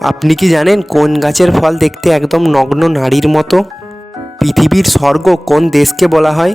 আপনি কি জানেন কোন গাছের ফল দেখতে একদম নগ্ন নারীর মতো? পৃথিবীর স্বর্গ কোন দেশকে বলা হয়?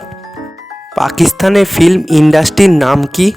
পাকিস্তানের ফিল্ম ইন্ডাস্ট্রির নাম কি?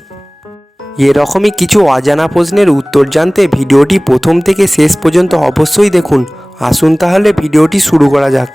এরকমই কিছু অজানা প্রশ্নের উত্তর জানতে ভিডিওটি প্রথম থেকে শেষ পর্যন্ত অবশ্যই দেখুন। আসুন তাহলে ভিডিওটি শুরু করা যাক।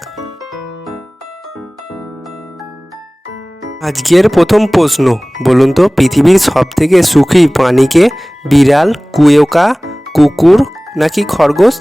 আজকের প্রথম প্রশ্ন, বলুন তো, পৃথিবীর সব থেকে সুখী প্রাণীকে বিড়াল, কুয়োকা, কুকুর নাকি খরগোশ?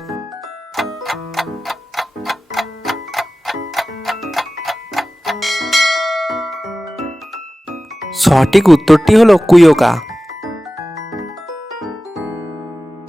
সঠিক উত্তরটি হলো কুয়োকা।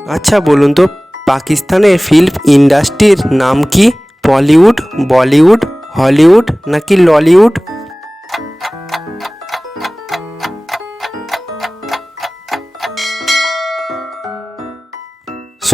আচ্ছা বলুন তো, পাকিস্তানের ফিল্ম ইন্ডাস্ট্রির নাম কি? বলিউড বলিউড, হলিউড নাকি ললিউড?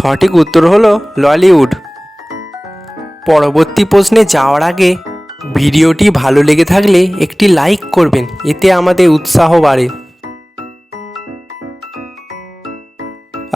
সঠিক উত্তর হলো ললিউড। পরবর্তী প্রশ্নে যাওয়ার আগে ভিডিওটি ভালো লেগে থাকলে একটি লাইক করবেন, এতে আমাদের উৎসাহ বাড়ে।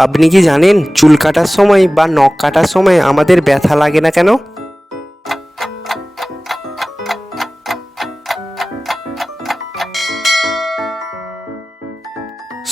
আপনি কি জানেন চুল কাটার সময় বা নখ কাটার সময় আমাদের ব্যথা লাগে না কেন?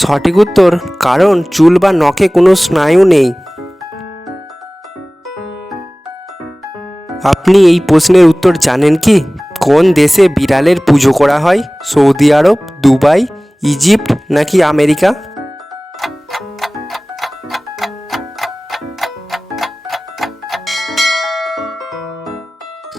সঠিক উত্তর, কারণ চুল বা নখে কোনো স্নায়ু নেই। আপনি এই প্রশ্নের উত্তর জানেন কি? কোন দেশে বিড়ালের পুজো করা হয়? সৌদি আরব, দুবাই, ইজিপ্ট নাকি আমেরিকা?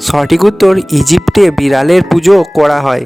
সঠিক উত্তর, ইজিপ্টে বিড়ালের পুজো করা হয়।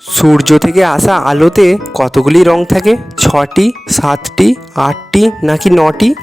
সূর্য থেকে আসা আলোতে কতগুলি রং থাকে? ছটি, সাতটি, আটটি নাকি নটি?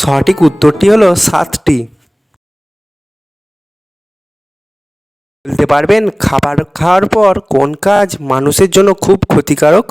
সঠিক উত্তরটি হলো সাতটি। বলতে পারবেন খাবার খাওয়ার পর কোন কাজ মানুষের জন্য খুব ক্ষতিকারক?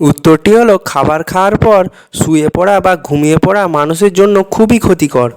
উত্তরটি হলো খাবার খাওয়ার পর শুয়ে পড়া বা ঘুমিয়ে পড়া মানুষের জন্য খুবই ক্ষতিকর।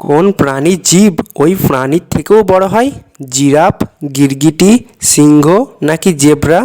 কোন প্রাণীর জীব ওই প্রাণীর থেকেও বড় হয়? জিরাফ, গিরগিটি, সিংহ নাকি জেব্রা?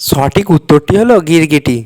সঠিক উত্তরটি হলো গিরগিটি।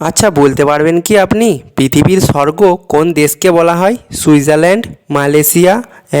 আচ্ছা বলতে পারবেন কি আপনি? পৃথিবীর স্বর্গ কোন দেশকে বলা হয়? সুইজারল্যান্ড, মালয়েশিয়া,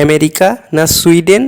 আমেরিকা না সুইডেন?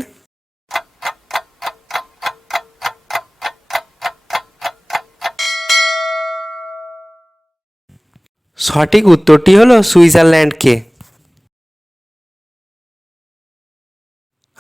সঠিক উত্তরটি হলো সুইজারল্যান্ডকে।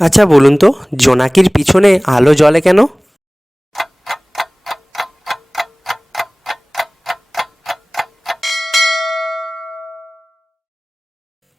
আচ্ছা বলুন তো, জোনাকির পিছনে আলো জ্বলে কেন?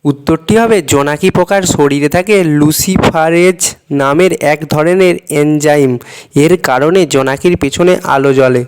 উত্তরটি হবে, জোনাকি পোকার শরীরে থাকে লুসিফারেজ নামের এক ধরনের এনজাইম। এর কারণে জোনাকির পেছনে আলো জ্বলে।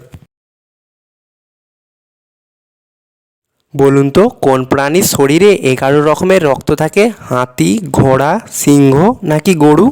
বলুন তো, কোন প্রাণীর শরীরে এগারো রকমের রক্ত থাকে? হাতি, ঘোড়া, সিংহ নাকি গরু?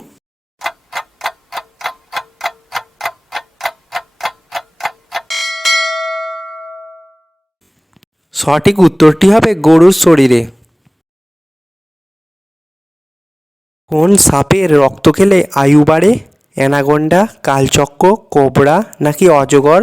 সঠিক উত্তরটি হবে গরুর শরীরে। কোন সাপের রক্ত খেলে আয়ু বাড়ে? অ্যানাগন্ডা কালচক্র কোবরা নাকি অজগর?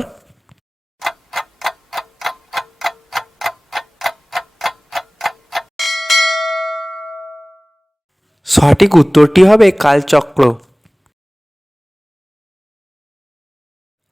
সঠিক উত্তরটি হবে কালচক্র।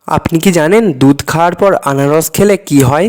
আপনি কি জানেন দুধ খাওয়ার পর আনারস খেলে কি হয়?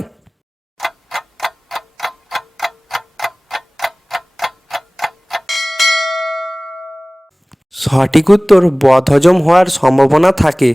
সঠিক উত্তর বদহজম হওয়ার সম্ভাবনা থাকে।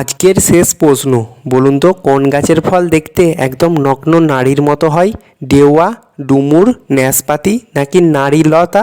আজকের শেষ প্রশ্ন, বলুন তো কোন গাছের ফল দেখতে একদম নগ্ন নারীর মতো হয়? ডেওয়া, ডুমুর, ন্যাসপাতি নাকি নারীলতা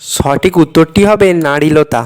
সঠিক উত্তরটি হবে নারীলতা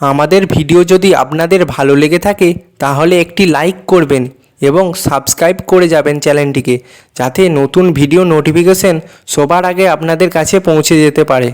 আমাদের ভিডিও যদি আপনাদের ভালো লেগে থাকে, তাহলে একটি লাইক করবেন। এবং সাবস্ক্রাইব করে যাবেন চ্যানেলটিকে, যাতে নতুন ভিডিও নোটিফিকেশন সবার আগে আপনাদের কাছে পৌঁছে যেতে পারে।